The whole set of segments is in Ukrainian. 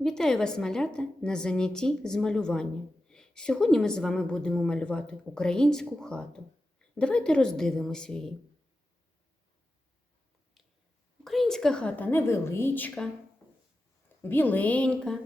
Вітаю вас, малята, на занятті з малювання. Сьогодні ми з вами будемо малювати українську хату. Давайте роздивимось її. Українська хата невеличка, біленька,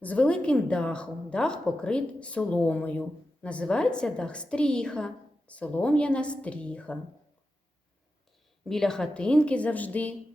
з великим дахом. Дах покрит соломою. Називається дах стріха, солом'яна стріха. Біля хатинки завжди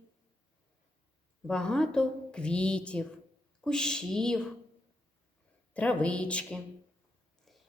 багато квітів, кущів, травички.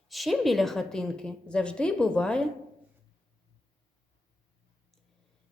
Ще біля хатинки завжди буває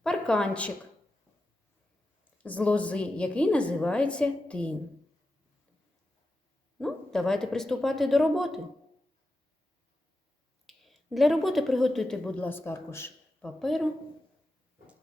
парканчик з лози, який називається тин. Ну, давайте приступати до роботи. Для роботи приготуйте, будь ласка, аркуш паперу,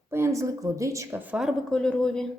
пензлик, водичка, фарби кольорові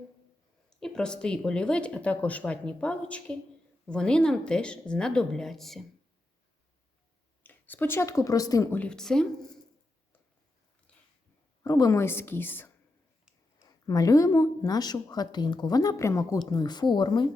і простий олівець, а також ватні палички, вони нам теж знадобляться. Спочатку простим олівцем робимо ескіз. Малюємо нашу хатинку. Вона прямокутної форми.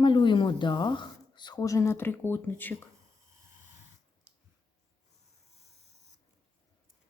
Малюємо дах, схожий на трикутничок.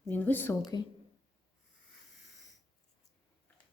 Він високий.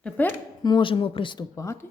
Тепер можемо приступати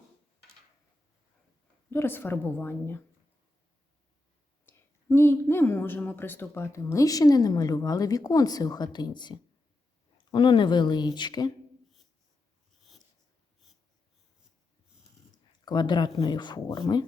до розфарбування. Ні, не можемо приступати. Ми ще не намалювали віконце у хатинці. Воно невеличке, квадратної форми.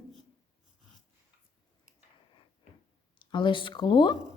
Але скло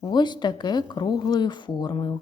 ось таке круглої форми.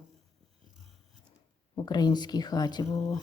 В українській хаті було.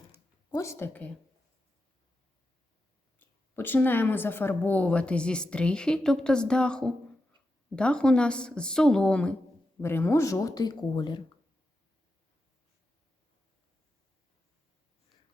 Ось таке. Починаємо зафарбовувати зі стрихи, тобто з даху. Дах у нас з соломи. Беремо жовтий колір.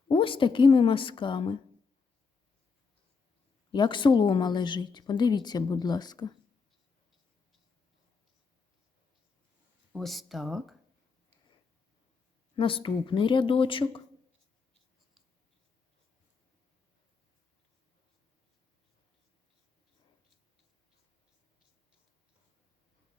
Ось такими мазками. Як солома лежить. Подивіться, будь ласка. Ось так. Наступний рядочок.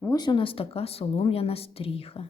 Ось у нас така солом'яна стріха.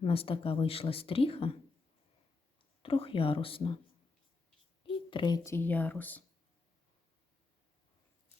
У нас така вийшла стріха трьохярусна. І третій ярус.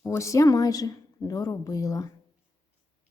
Ось я майже доробила.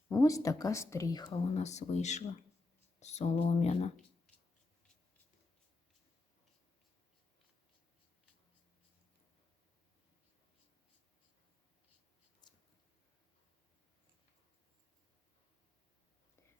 Ось така стріха у нас вийшла солом'яна.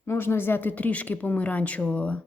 Можна взяти трішки помаранчевого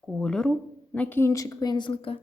кольору на кінчик пензлика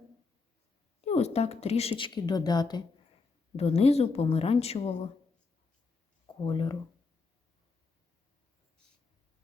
ось так трішечки додати донизу помаранчевого кольору.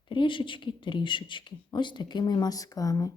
Трішечки, трішечки, ось такими мазками.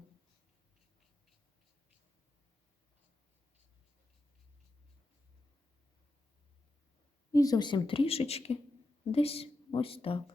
І зовсім трішечки десь ось так.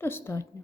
Достатньо.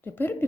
Тепер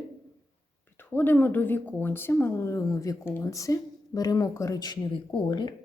підходимо до віконця, малюємо віконце, беремо коричневий колір.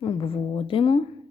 Обводимо.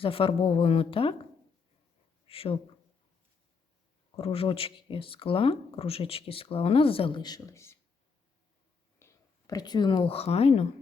Зафарбовуємо так, щоб кружочки скла, кружечки скла у нас залишились. Працюємо охайно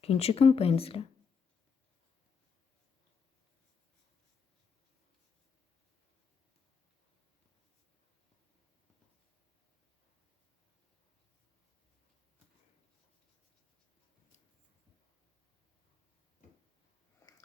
кінчиком пензля.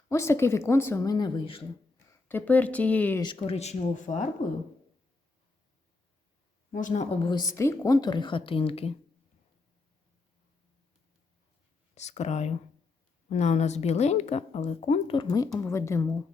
Ось таке віконце у мене вийшло. Тепер тією ж коричневою фарбою можна обвести контури хатинки з краю. Вона у нас біленька, але контур ми обведемо.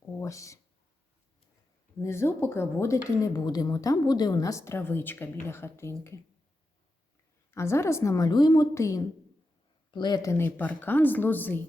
Ось. Внизу поки обводити не будемо. Там буде у нас травичка біля хатинки. А зараз намалюємо тин, плетений паркан з лози.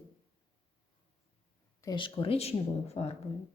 Теж коричневою фарбою.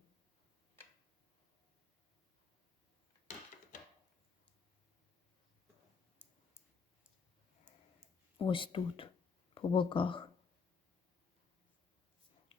Ось тут, по боках.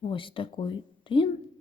Ось такий тин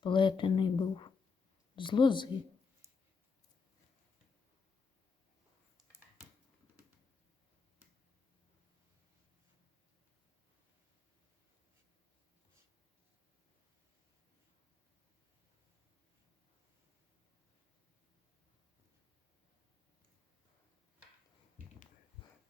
плетений був з лози.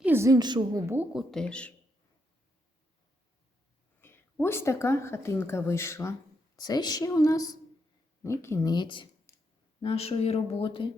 І з іншого боку теж. Ось така хатинка вийшла. Це ще у нас не кінець нашої роботи.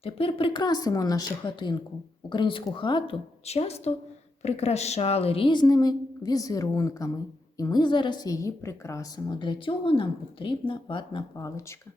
Тепер прикрасимо нашу хатинку. Українську хату часто прикрашали різними візерунками, і ми зараз її прикрасимо. Для цього нам потрібна ватна паличка.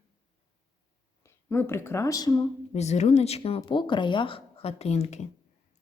Ми прикрашимо візеруночками по краях хатинки.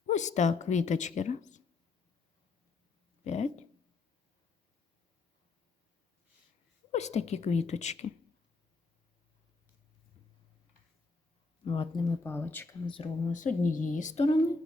Ось так квіточки. Раз. П'ять. Ось такі квіточки. Ватними паличками зробимо з однієї сторони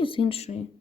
і з іншої.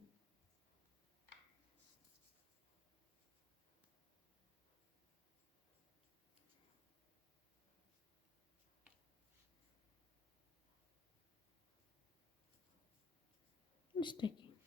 Ось такі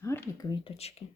гарні квіточки.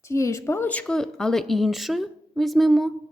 Цією ж паличкою, але іншою візьмемо,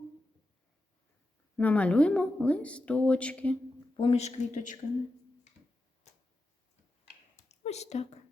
намалюємо листочки поміж квіточками. Ось так.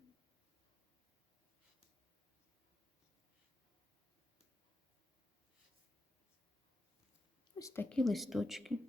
Ось такі листочки.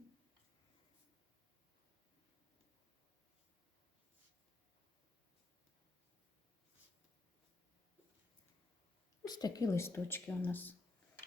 Ось такі листочки у нас.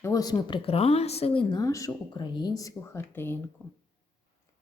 І ось ми прикрасили нашу українську хатинку.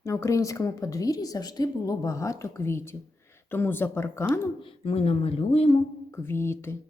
На українському подвір'ї завжди було багато квітів, тому за парканом ми намалюємо квіти.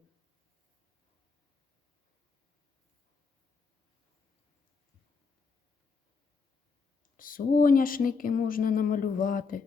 Соняшники можна намалювати,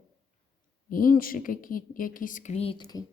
інші які, якісь квітки.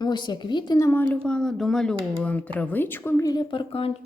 Ось я квіти намалювала, домальовуємо травичку біля паркань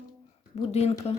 будинка.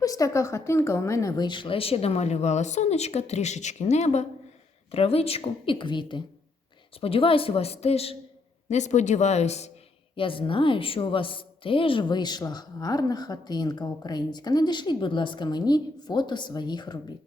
Ось така хатинка у мене вийшла. Я ще домалювала сонечко, трішечки неба, травичку і квіти. Сподіваюсь, у вас теж не сподіваюсь, я знаю, що у вас теж вийшла гарна хатинка українська. Не дішліть, будь ласка, мені фото своїх робіт.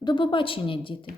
До побачення, діти!